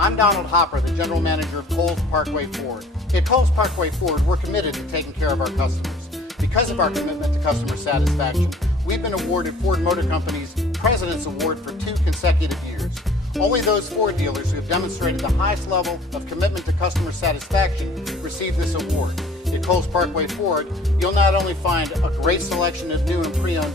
I'm Donald Hopper, the General Manager of Cowles Parkway Ford. At Cowles Parkway Ford, we're committed to taking care of our customers. Because of our commitment to customer satisfaction, we've been awarded Ford Motor Company's President's Award for two consecutive years. Only those Ford dealers who have demonstrated the highest level of commitment to customer satisfaction receive this award. At Cowles Parkway Ford, you'll not only find a great selection of new and pre-owned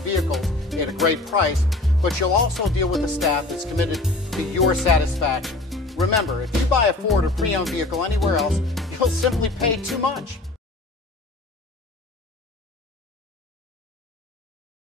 vehicles at a great price, but you'll also deal with a staff that's committed to your satisfaction. Remember, if you buy a Ford or pre-owned vehicle anywhere else, you'll simply pay too much.